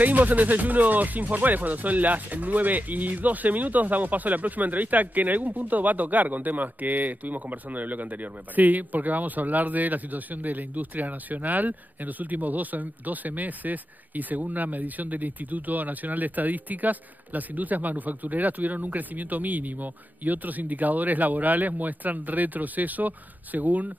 Seguimos en Desayunos Informales cuando son las 9 y 12 minutos. Damos paso a la próxima entrevista que en algún punto va a tocar con temas que estuvimos conversando en el bloque anterior, me parece. Sí, porque vamos a hablar de la situación de la industria nacional en los últimos 12, 12 meses y según una medición del Instituto Nacional de Estadísticas, las industrias manufactureras tuvieron un crecimiento mínimo y otros indicadores laborales muestran retroceso según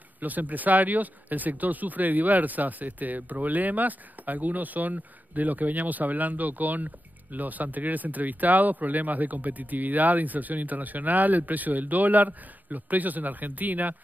los empresarios. El sector sufre diversas este, problemas, algunos son de lo que veníamos hablando con los anteriores entrevistados, problemas de competitividad, de inserción internacional, el precio del dólar, los precios en Argentina.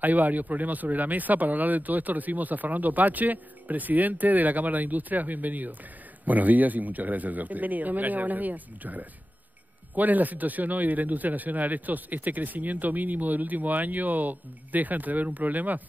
Hay varios problemas sobre la mesa. Para hablar de todo esto recibimos a Fernando Pache, presidente de la Cámara de Industrias. Bienvenido. Buenos días y muchas gracias a usted. Bienvenido. Bienvenido, buenos días. Muchas gracias. ¿Cuál es la situación hoy de la industria nacional? ¿Estos, ¿Este crecimiento mínimo del último año deja entrever un problema?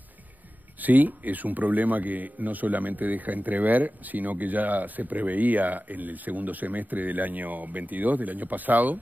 Sí, es un problema que no solamente deja entrever, sino que ya se preveía en el segundo semestre del año 22, del año pasado,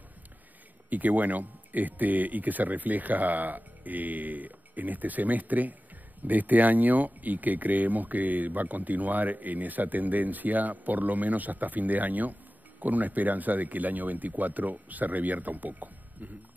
y que bueno, este, y que se refleja eh, en este semestre de este año y que creemos que va a continuar en esa tendencia por lo menos hasta fin de año, con una esperanza de que el año 24 se revierta un poco.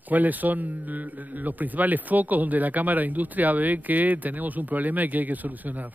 ¿Cuáles son los principales focos donde la Cámara de Industria ve que tenemos un problema y que hay que solucionar?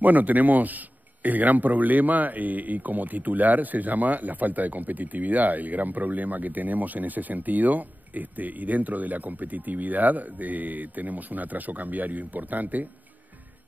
Bueno, tenemos el gran problema eh, y como titular se llama la falta de competitividad. El gran problema que tenemos en ese sentido este, y dentro de la competitividad de, tenemos un atraso cambiario importante,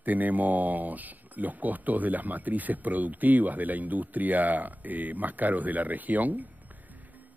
tenemos los costos de las matrices productivas de la industria eh, más caros de la región,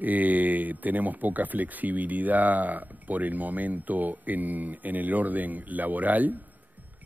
eh, tenemos poca flexibilidad por el momento en, el orden laboral.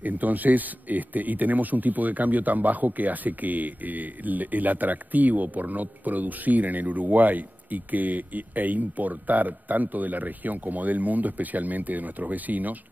Entonces, este, y tenemos un tipo de cambio tan bajo que hace que eh, el, atractivo por no producir en el Uruguay y que, e importar tanto de la región como del mundo, especialmente de nuestros vecinos,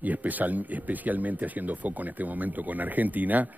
y especial, especialmente haciendo foco en este momento con Argentina,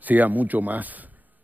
sea mucho más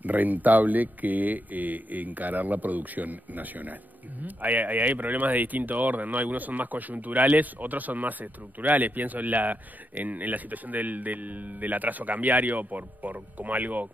rentable que eh, encarar la producción nacional. Hay, hay, hay, problemas de distinto orden, ¿no? Algunos son más coyunturales, otros son más estructurales. Pienso en la, en, en la situación del, del, del, atraso cambiario por, por como algo,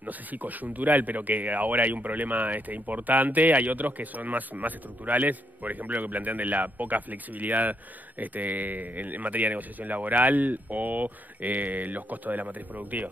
no sé si coyuntural, pero que ahora hay un problema este, importante. Hay otros que son más, más estructurales, por ejemplo, lo que plantean de la poca flexibilidad este, en, en materia de negociación laboral o eh, los costos de la matriz productiva.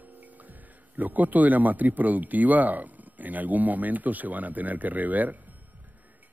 Los costos de la matriz productiva en algún momento se van a tener que rever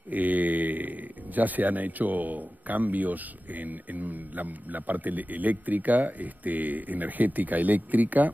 eh, ya se han hecho cambios en, la, parte eléctrica, este, energética eléctrica,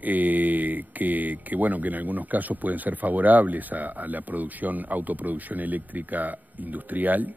eh, que, bueno, que en algunos casos pueden ser favorables a, a la producción, autoproducción eléctrica industrial.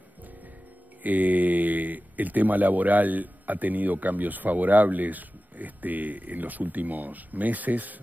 Eh, el tema laboral ha tenido cambios favorables este, en los últimos meses.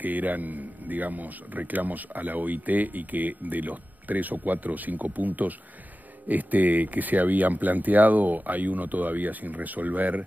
Que eran, digamos, reclamos a la OIT y que de los tres o cuatro o cinco puntos este, que se habían planteado, hay uno todavía sin resolver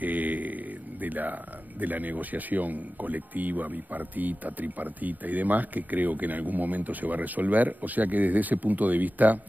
eh, de, la, de la negociación colectiva, bipartita, tripartita y demás, que creo que en algún momento se va a resolver. O sea que desde ese punto de vista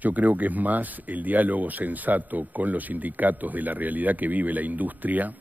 yo creo que es más el diálogo sensato con los sindicatos de la realidad que vive la industria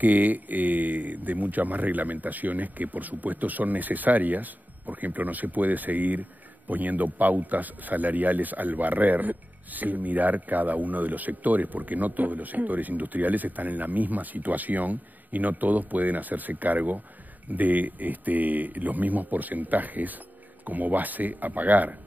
que eh, de muchas más reglamentaciones que por supuesto son necesarias. Por ejemplo, no se puede seguir poniendo pautas salariales al barrer sin mirar cada uno de los sectores, porque no todos los sectores industriales están en la misma situación y no todos pueden hacerse cargo de este, los mismos porcentajes como base a pagar.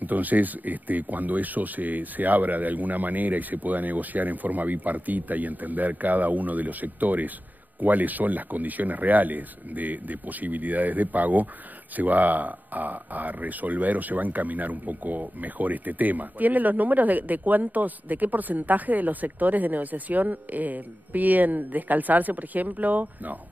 Entonces, este, cuando eso se, se, abra de alguna manera y se pueda negociar en forma bipartita y entender cada uno de los sectores cuáles son las condiciones reales de, de posibilidades de pago, se va a, a, resolver o se va a encaminar un poco mejor este tema. ¿Tiene los números de, de cuántos, de qué porcentaje de los sectores de negociación eh, piden descalzarse, por ejemplo? No.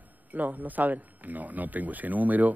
No, no saben. No, no tengo ese número.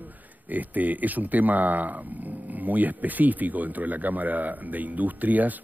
Este, es un tema muy específico dentro de la Cámara de Industrias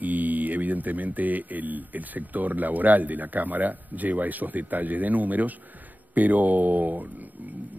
y evidentemente el, sector laboral de la Cámara lleva esos detalles de números, pero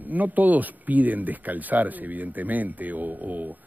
no todos piden descalzarse, evidentemente, o,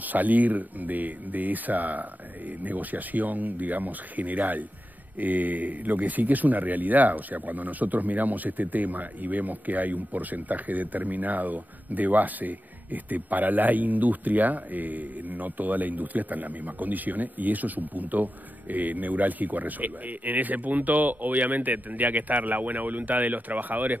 salir de, de esa eh, negociación, digamos, general. Eh, lo que sí que es una realidad, o sea, cuando nosotros miramos este tema y vemos que hay un porcentaje determinado de base este, para la industria, eh, no toda la industria está en las mismas condiciones y eso es un punto eh, neurálgico a resolver. En ese punto, obviamente, tendría que estar la buena voluntad de los trabajadores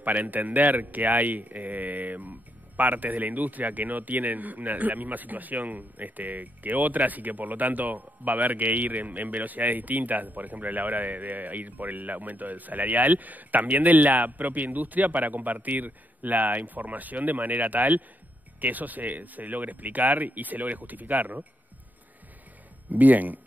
para entender que hay partes de la industria que no tienen la misma situación este, que otras y que por lo tanto va a haber que ir en, velocidades distintas, por ejemplo a la hora de, ir por el aumento del salarial, también de la propia industria para compartir la información de manera tal que eso se, logre explicar y se logre justificar, ¿no? Bien,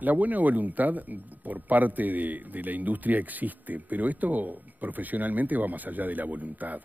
la buena voluntad por parte de la industria existe, pero esto profesionalmente va más allá de la voluntad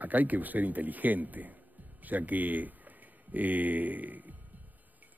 acá hay que ser inteligente. O sea que eh,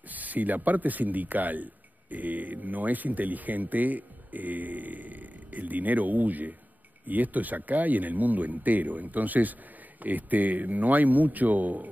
si la parte sindical eh, no es inteligente, eh, el dinero huye. Y esto es acá y en el mundo entero. Entonces, este, no hay mucho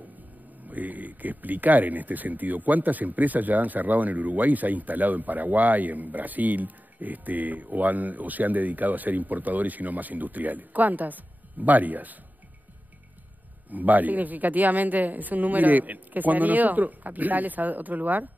que explicar en este sentido. ¿Cuántas empresas ya han cerrado en el Uruguay y se han instalado en Paraguay, en Brasil, este, o, han, o se han dedicado a ser importadores y no más industriales? ¿Cuántas? Varias. Significativamente es un número que se han ido capitales a otro lugar.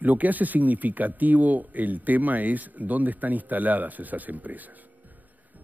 Lo que hace significativo el tema es dónde están instaladas esas empresas.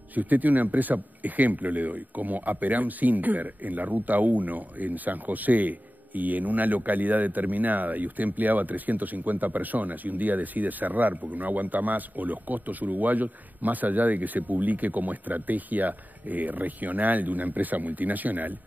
Si usted tiene una empresa, ejemplo le doy, como Aperam Sinter en la Ruta 1, en San José y en una localidad determinada, y usted empleaba 350 personas y un día decide cerrar porque no aguanta más, o los costos uruguayos, más allá de que se publique como estrategia eh, regional de una empresa multinacional,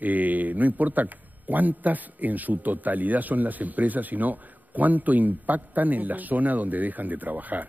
eh, no importa cuántas en su totalidad son las empresas, sino cuánto impactan en la zona donde dejan de trabajar.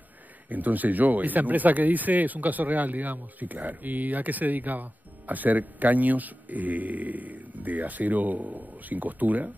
Entonces yo... Esa empresa que dice es un caso real, digamos. Sí, claro. ¿Y a qué se dedicaba? A hacer caños eh, de acero sin costura.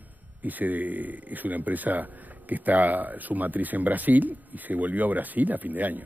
es una empresa que está su matriz en Brasil y se volvió a Brasil a fin de año.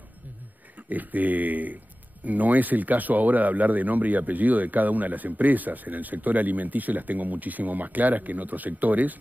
este, no es el caso ahora de hablar de nombre y apellido de cada una de las empresas. En el sector alimenticio las tengo muchísimo más claras que en otros sectores,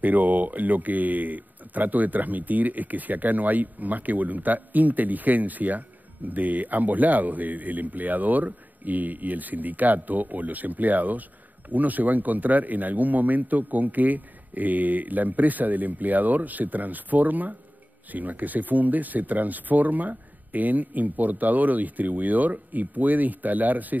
pero lo que trato de transmitir es que si acá no hay más que voluntad, inteligencia de ambos lados, del empleador y, el sindicato o los empleados, uno se va a encontrar en algún momento con que eh, la empresa del empleador se transforma, si no es que se funde, se transforma en importador o distribuidor y puede instalarse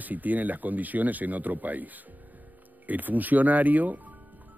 si tiene las condiciones en otro país. El funcionario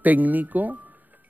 técnico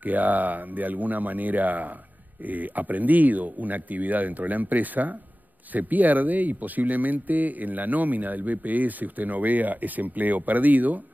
que ha de alguna manera eh, aprendido una actividad dentro de la empresa se pierde y posiblemente en la nómina del BPS usted no vea ese empleo perdido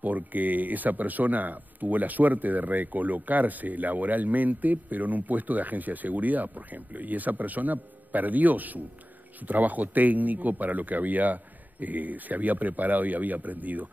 porque esa persona tuvo la suerte de recolocarse laboralmente, pero en un puesto de agencia de seguridad, por ejemplo, y esa persona perdió su, su trabajo técnico para lo que había, eh, se había preparado y había aprendido.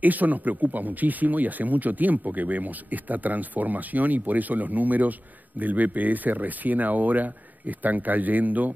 Eso nos preocupa muchísimo y hace mucho tiempo que vemos esta transformación y por eso los números del BPS recién ahora están cayendo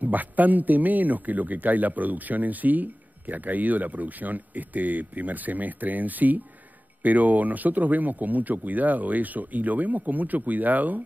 bastante menos que lo que cae la producción en sí, que ha caído la producción este primer semestre en sí, pero nosotros vemos con mucho cuidado eso y lo vemos con mucho cuidado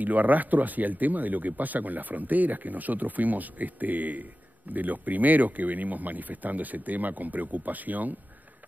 y lo arrastro hacia el tema de lo que pasa con las fronteras, que nosotros fuimos este, de los primeros que venimos manifestando ese tema con preocupación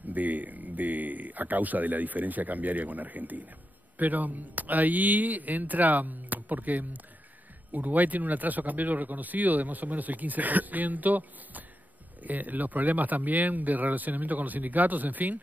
de, a causa de la diferencia cambiaria con Argentina. Pero mm, ahí entra, mm, porque mm, Uruguay tiene un atraso cambiario reconocido de más o menos el 15%, eh, los problemas también de relacionamiento con los sindicatos, en fin,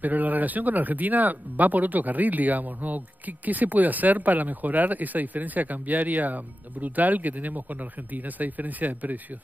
pero la relación con Argentina va por otro carril, digamos, ¿no? ¿Qué, se puede hacer para mejorar esa diferencia cambiaria brutal que tenemos con Argentina, esa diferencia de precios?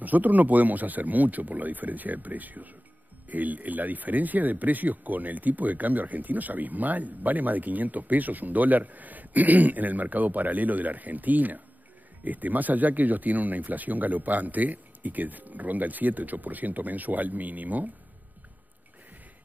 Nosotros no podemos hacer mucho por la diferencia de precios. la diferencia de precios con el tipo de cambio argentino es abismal. Vale más de 500 pesos un dólar en el mercado paralelo de la Argentina. Este, más allá que ellos tienen una inflación galopante y que ronda el 7-8% mensual mínimo,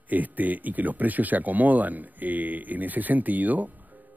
este, y que los precios se acomodan eh, en ese sentido,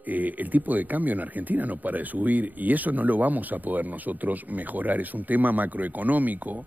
eh, el tipo de cambio en Argentina no para de subir y eso no lo vamos a poder nosotros mejorar. Es un tema macroeconómico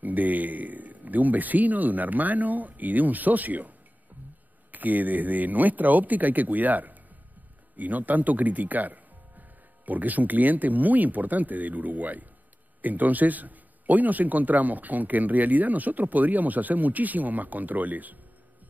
de, de un vecino, de un hermano y de un socio que desde nuestra óptica hay que cuidar y no tanto criticar. porque es un cliente muy importante del Uruguay. Entonces, hoy nos encontramos con que en realidad nosotros podríamos hacer muchísimos más controles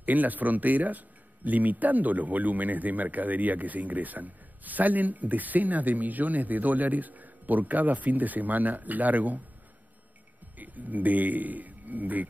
en las fronteras, limitando los volúmenes de mercadería que se ingresan. Salen decenas de millones de dólares por cada fin de semana largo de,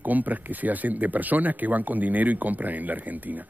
compras que se hacen, de personas que van con dinero y compran en la Argentina.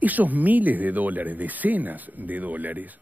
Esos miles de dólares, decenas de dólares,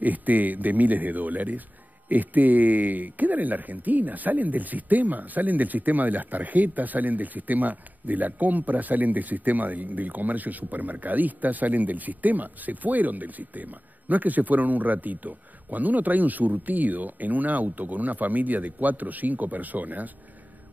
este, de miles de dólares, este, quedan en la Argentina, salen del sistema, salen del sistema de las tarjetas, salen del sistema de la compra, salen del sistema del, comercio supermercadista, salen del sistema, se fueron del sistema. No es que se fueron un ratito. Cuando uno trae un surtido en un auto con una familia de cuatro o cinco personas,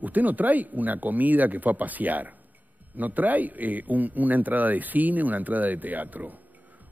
usted no trae una comida que fue a pasear, no trae eh, una entrada de cine, una entrada de teatro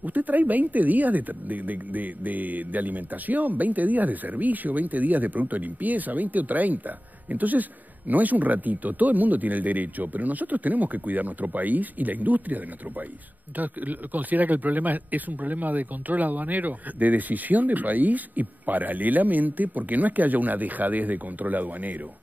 Usted trae 20 días de, alimentación, 20 días de servicio, 20 días de producto de limpieza, 20 o 30. Entonces, no es un ratito, todo el mundo tiene el derecho, pero nosotros tenemos que cuidar nuestro país y la industria de nuestro país. Entonces, ¿considera que el problema es un problema de control aduanero? De decisión de país y paralelamente, porque no es que haya una dejadez de control aduanero.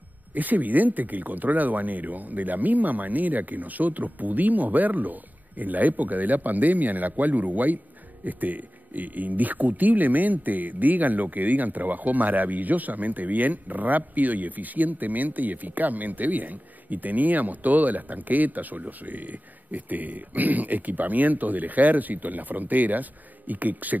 Es evidente que el control aduanero, de la misma manera que nosotros pudimos verlo en la época de la pandemia en la cual Uruguay este, indiscutiblemente, digan lo que digan, trabajó maravillosamente bien, rápido y eficientemente y eficazmente bien, y teníamos todas las tanquetas o los eh, este, equipamientos del ejército en las fronteras, y que se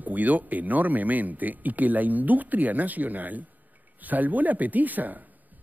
cuidó enormemente, y que la industria nacional salvó la petiza.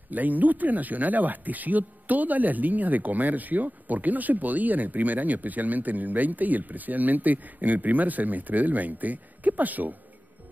La industria nacional abasteció todas las líneas de comercio porque no se podía en el primer año, especialmente en el 20 y especialmente en el primer semestre del 20. ¿Qué pasó?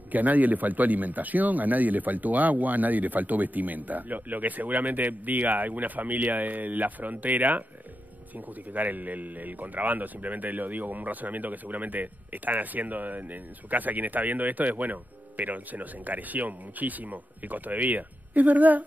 que a nadie le faltó alimentación, a nadie le faltó agua, a nadie le faltó vestimenta. Lo, que seguramente diga alguna familia de la frontera, eh, sin justificar el, contrabando, simplemente lo digo como un razonamiento que seguramente están haciendo en, su casa quien está viendo esto, es bueno, pero se nos encareció muchísimo el costo de vida. Es verdad,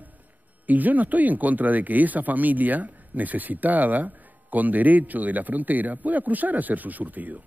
y yo no estoy en contra de que esa familia necesitada, con derecho de la frontera, pueda cruzar a hacer su surtido.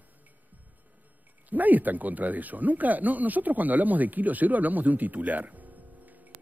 Nadie está en contra de eso. Nunca, nosotros cuando hablamos de kilo cero hablamos de un titular.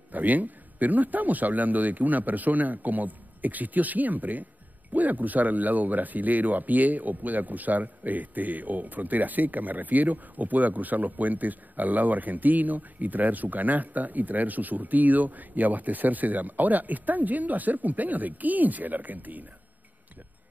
¿Está bien? Pero no estamos hablando de que una persona, como existió siempre, pueda cruzar al lado brasilero a pie o pueda cruzar, este, o frontera seca me refiero, o pueda cruzar los puentes al lado argentino y traer su canasta y traer su surtido y abastecerse de... Ahora, están yendo a hacer cumpleaños de 15 en la Argentina.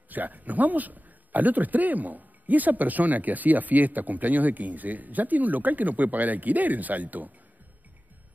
O sea, nos vamos al otro extremo. Y esa persona que hacía fiesta, cumpleaños de 15, ya tiene un local que no puede pagar alquiler en Salto.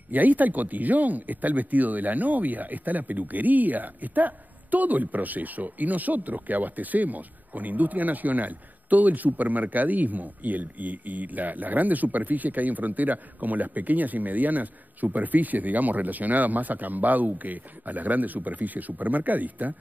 Y ahí está el cotillón, está el vestido de la novia, está la peluquería, está todo el proceso y nosotros que abastecemos con industria nacional todo el supermercadismo y, el, y, las grandes superficies que hay en frontera, como las pequeñas y medianas superficies, digamos, relacionadas más a Cambadu que a las grandes superficies supermercadistas,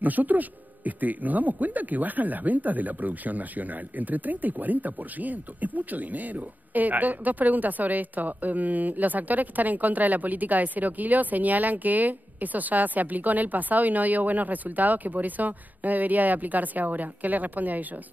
nosotros este, nos damos cuenta que bajan las ventas de la producción nacional entre 30 y 40%. Es mucho dinero. Eh, dos preguntas sobre esto. Em, los actores que están en contra de la política de cero kilos señalan que eso ya se aplicó en el pasado y no dio buenos resultados, que por eso no debería de aplicarse ahora. ¿Qué le responde a ellos?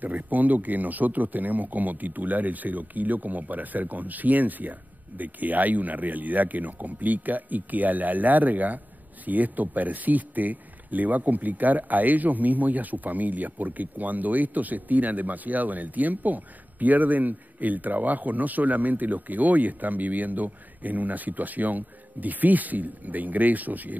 Le respondo que nosotros tenemos como titular el cero kilo como para hacer conciencia de que hay una realidad que nos complica y que a la larga, si esto persiste, le va a complicar a ellos mismos y a sus familias, porque cuando esto se estira demasiado en el tiempo, pierden el trabajo no solamente los que hoy están viviendo en una situación difícil de ingresos y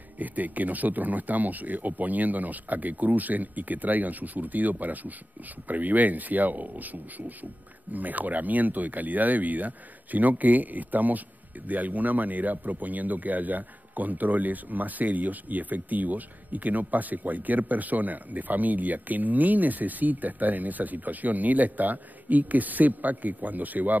este, que nosotros no estamos eh, oponiéndonos a que crucen y que traigan su surtido para su supervivencia o su, su mejoramiento de calidad de vida, sino que estamos de alguna manera proponiendo que haya controles más serios y efectivos y que no pase cualquier persona de familia que ni necesita estar en esa situación ni la está y que sepa que cuando se va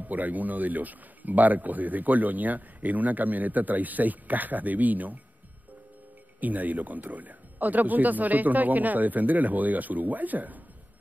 por alguno de los barcos desde Colonia, en una camioneta trae seis cajas de vino y nadie lo controla. Otro punto sobre nosotros esto no vamos a defender a las bodegas uruguayas.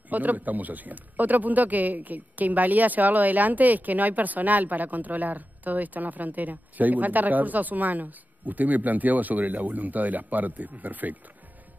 Y otro, no lo estamos haciendo. Otro punto que, que, invalida llevarlo adelante es que no hay personal para controlar todo esto en la frontera. falta recursos humanos. Usted me planteaba sobre la voluntad de las partes, perfecto.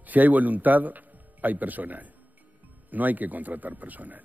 Si hay voluntad, hay personal. No hay que contratar personal.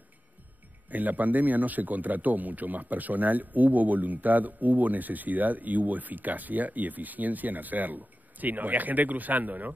En la pandemia no se contrató mucho más personal, hubo voluntad, hubo necesidad y hubo eficacia y eficiencia en hacerlo. Sí, no Bueno. había gente cruzando, ¿no?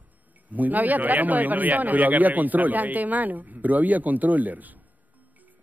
Muy No había No había- no de había- no había- Pero había control. Pero había controllers.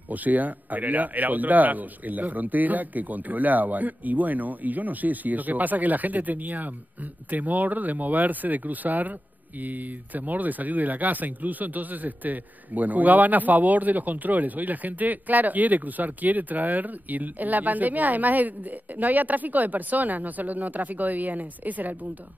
O sea, Pero había era- era soldados en la frontera que controlaban. Y bueno, y yo no sé si eso... Lo que pasa es que la gente tenía mm, temor de moverse, de cruzar y temor de salir de la casa incluso, entonces este Bueno, jugaban a favor de los controles. Hoy la gente Claro. quiere cruzar, quiere traer y En la pandemia, además, de, de- no había tráfico de personas, no solo no tráfico de bienes. Ese era el punto.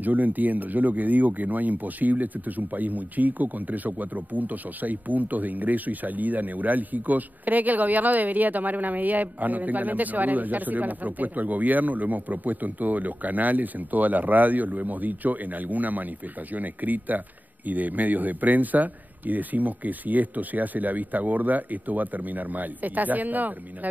Yo lo entiendo, yo lo que digo que no hay imposibles, este es un país muy chico, con tres o cuatro puntos o seis puntos de ingreso y salida neurálgicos. ¿Cree que el gobierno debería tomar una medida de Ah, no eventualmente llevar el duda, ya se ejército lo hemos propuesto al gobierno, lo hemos propuesto en todos los canales, en todas las radios, lo hemos dicho en alguna manifestación escrita y de medios de prensa, y decimos que si esto se hace la vista gorda, esto va a terminar mal. ¿Se está haciendo la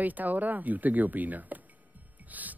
vista gorda? ¿Y usted qué opina?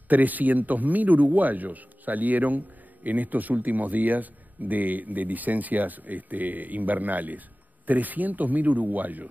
300.000 uruguayos salieron en estos últimos días de, de licencias este, invernales. 300.000 uruguayos.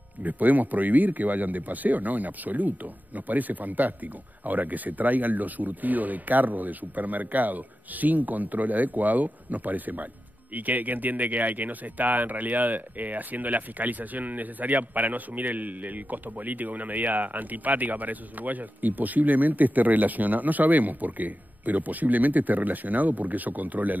¿Les podemos prohibir que vayan de paseo? No, en absoluto. Nos parece fantástico. Ahora que se traigan los surtidos de carros de supermercado sin control adecuado, nos parece mal. ¿Y qué, entiende que hay? Que no se está en realidad eh, haciendo la fiscalización necesaria para no asumir el, el costo político de una medida antipática para esos uruguayos. y posiblemente esté relacionado, no sabemos por qué, pero posiblemente esté relacionado porque eso controla el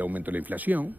aumento de la inflación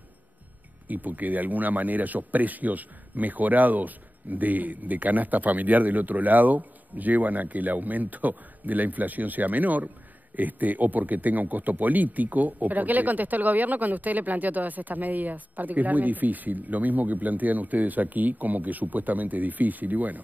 y porque de alguna manera esos precios mejorados de, de canasta familiar del otro lado llevan a que el aumento de la inflación sea menor, este, o porque tenga un costo político. O ¿Pero porque... qué le contestó el gobierno cuando usted le planteó todas estas medidas, Es particularmente? muy difícil, lo mismo que plantean ustedes aquí, como que supuestamente es difícil. Y bueno,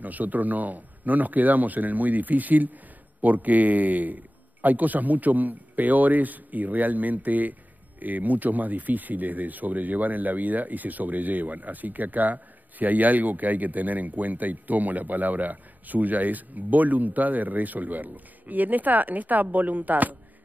nosotros no, no nos quedamos en el muy difícil porque hay cosas mucho peores y realmente eh, mucho más difíciles de sobrellevar en la vida y se sobrellevan. Así que acá, si hay algo que hay que tener en cuenta, y tomo la palabra suya, es voluntad de resolverlo. Y en esta, en esta voluntad,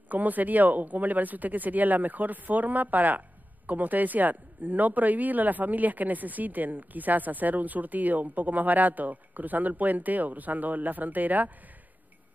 ¿cómo sería o cómo le parece a usted que sería la mejor forma para, como usted decía, no prohibirle a las familias que necesiten quizás hacer un surtido un poco más barato cruzando el puente o cruzando la frontera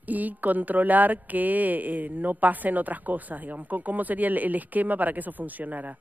y controlar que eh, no pasen otras cosas, digamos? ¿Cómo- ¿Cómo sería el, esquema para que eso funcionara?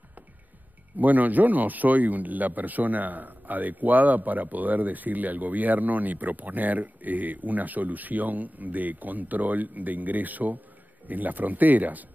Bueno, yo no soy la persona adecuada para poder decirle al gobierno ni proponer eh, una solución de control de ingreso en las fronteras.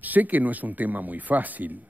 Sé que no es un tema muy fácil,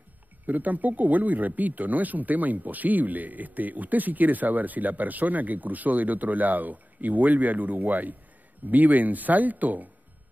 pero tampoco vuelvo y repito, no es un tema imposible. Este, usted si quiere saber si la persona que cruzó del otro lado y vuelve al Uruguay vive en Salto,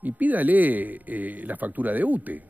y pídale eh, la factura de UTE,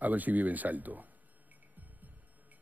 a ver si vive en Salto.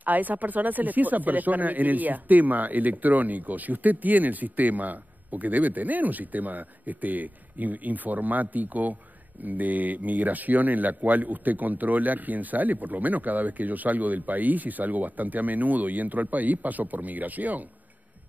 A esas personas se les, si esa persona en el sistema electrónico, si usted tiene el sistema, porque debe tener un sistema este, in- informático de migración en la cual usted controla quién sale, por lo menos cada vez que yo salgo del país y salgo bastante a menudo y entro al país, paso por migración.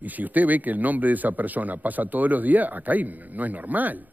Y si usted ve que el nombre de esa persona pasa todos los días, acá no es normal.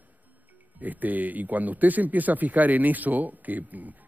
Este, y cuando usted se empieza a fijar en eso, que,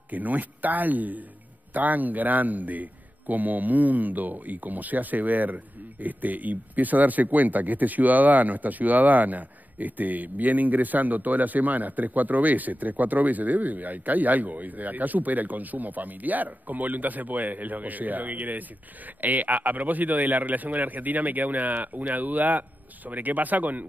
que no es tal, tan grande como mundo y como se hace ver, este, y empieza a darse cuenta que este ciudadano, esta ciudadana, este, viene ingresando todas las semanas, tres, cuatro veces, tres, cuatro veces, acá hay algo, acá supera el consumo familiar. Con voluntad se puede, es lo que, O sea- es lo que quiere decir. Eh, a, a propósito de la relación con Argentina, me queda una, una duda sobre qué pasa con,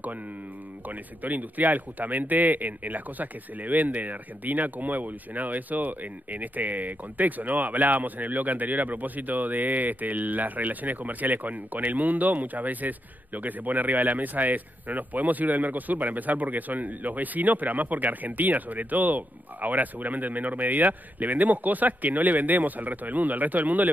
con- el sector industrial, justamente en, las cosas que se le venden en Argentina, cómo ha evolucionado eso en, en este contexto. ¿no? Hablábamos en el bloque anterior a propósito de este, las relaciones comerciales con, con el mundo. Muchas veces lo que se pone arriba de la mesa es no nos podemos ir del Mercosur para empezar porque son los vecinos, pero además porque Argentina, sobre todo, ahora seguramente en menor medida, le vendemos cosas que no le vendemos al resto del mundo. Al resto del mundo le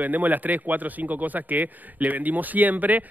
vendemos las 3, 4, 5 cosas que le vendimos siempre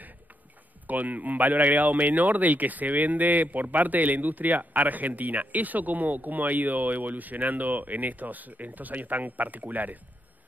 con un valor agregado menor del que se vende por parte de la industria argentina. ¿Eso cómo, cómo ha ido evolucionando en estos, en estos años tan particulares?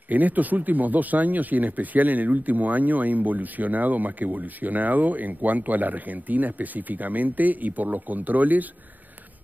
En estos últimos dos años y en especial en el último año ha involucionado más que evolucionado en cuanto a la Argentina específicamente y por los controles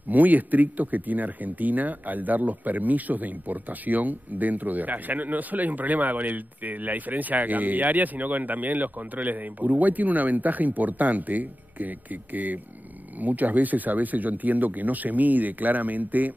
muy estrictos que tiene Argentina al dar los permisos de importación dentro de Claro, Argentina. ya no, no solo hay un problema con el- eh, la diferencia cambiaria, sino con también los controles de impuestos. Uruguay tiene una ventaja importante que, que- que muchas veces, a veces yo entiendo que no se mide claramente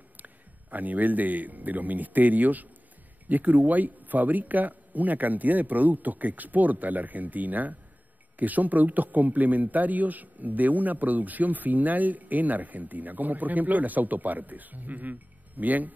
a nivel de, de los ministerios, y es que Uruguay fabrica una cantidad de productos que exporta a la Argentina, que son productos complementarios de una producción final en Argentina, como por, Por ejemplo, las autopartes. Bien.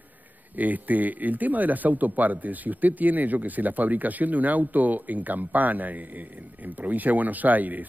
Este, el tema de las autopartes, si usted tiene, yo que sé, la fabricación de un auto en Campana, en, en- en provincia de Buenos Aires,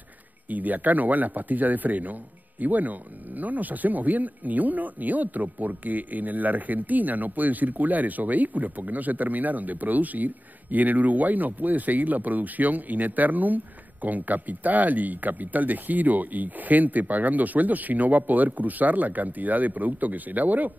y de acá no van las pastillas de freno, y bueno, no nos hacemos bien ni uno ni otro, porque en la Argentina no pueden circular esos vehículos porque no se terminaron de producir, y en el Uruguay no puede seguir la producción in eternum con capital y capital de giro y gente pagando sueldos si no va a poder cruzar la cantidad de producto que se elaboró.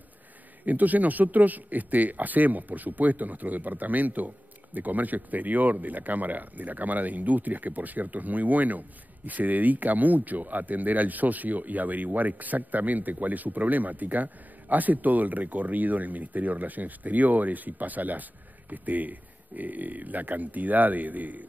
Entonces nosotros este, hacemos, por supuesto, nuestro departamento de comercio exterior de la Cámara de la Cámara de Industrias, que por cierto es muy bueno y se dedica mucho a atender al socio y averiguar exactamente cuál es su problemática, hace todo el recorrido en el Ministerio de Relaciones Exteriores y pasa las este, eh, la cantidad de, de-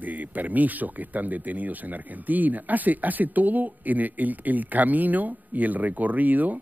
de permisos que están detenidos en Argentina, hace, hace todo en el, camino y el recorrido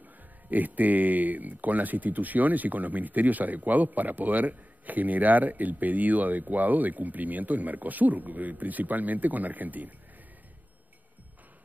este, con las instituciones y con los ministerios adecuados para poder generar el pedido adecuado de cumplimiento del Mercosur, principalmente con Argentina.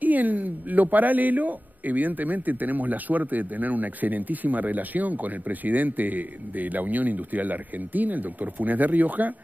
Y en lo paralelo, evidentemente tenemos la suerte de tener una excelentísima relación con el presidente de la Unión Industrial Argentina, el doctor Funes de Rioja,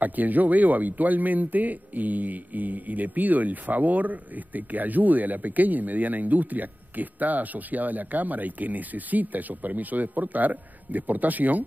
a quien yo veo habitualmente y, le pido el favor este, que ayude a la pequeña y mediana industria que está asociada a la Cámara y que necesita esos permisos de exportar, de exportación,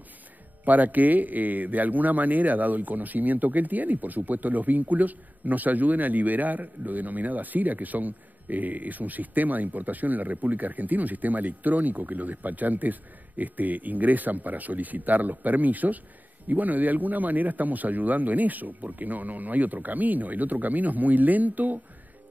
para que eh, de alguna manera, dado el conocimiento que él tiene y por supuesto los vínculos, nos ayuden a liberar lo denominado CIRA, que son, eh, es un sistema de importación en la República Argentina, un sistema electrónico que los despachantes este, ingresan para solicitar los permisos. Y bueno, de alguna manera estamos ayudando en eso, porque no, no, no hay otro camino. El otro camino es muy lento,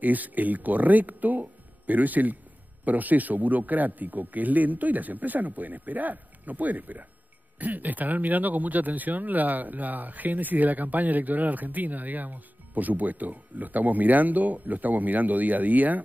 es el correcto, pero es el proceso burocrático que es lento y las empresas no pueden esperar, no pueden esperar. Estarán mirando con mucha atención la, la génesis de la campaña electoral argentina, digamos. Por supuesto, lo estamos mirando, lo estamos mirando día a día.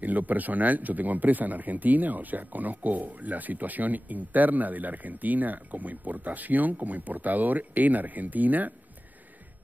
En lo personal, yo tengo empresa en Argentina, o sea, conozco la situación interna de la Argentina como importación, como importador en Argentina,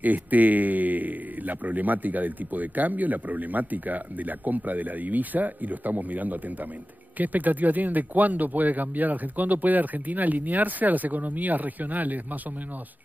este, la problemática del tipo de cambio, la problemática de la compra de la divisa y lo estamos mirando atentamente. ¿Qué expectativa tienen de cuándo puede cambiar, Argen- cuándo puede Argentina alinearse a las economías regionales, más o menos,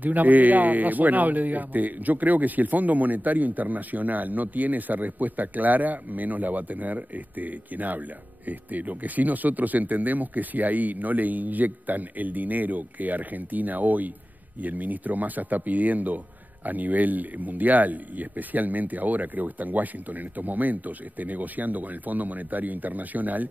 de una manera Eh, razonable, bueno, digamos? este, yo creo que si el Fondo Monetario Internacional no tiene esa respuesta clara, menos la va a tener este, quien habla. Este, lo que sí nosotros entendemos que si ahí no le inyectan el dinero que Argentina hoy y el ministro Massa está pidiendo a nivel mundial y especialmente ahora, creo que está en Washington en estos momentos, este, negociando con el Fondo Monetario Internacional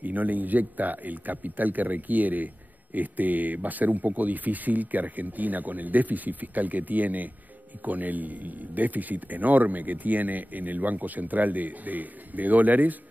y no le inyecta el capital que requiere este, va a ser un poco difícil que Argentina, con el déficit fiscal que tiene y con el déficit enorme que tiene en el Banco Central de, de- de dólares,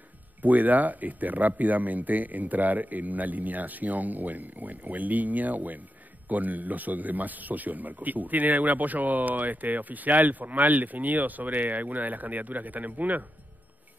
pueda este, rápidamente entrar en una alineación o en, o en- o en línea o en, con los demás socios del ¿Y Mercosur. ¿Tienen algún apoyo este, oficial, formal, definido sobre alguna de las candidaturas que están en pugna?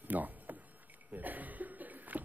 No,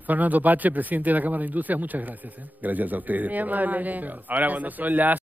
Fernando Pache, presidente de la Cámara de Industrias, muchas gracias. ¿eh? gracias a ustedes. Muy. Amable. Ahora cuando son las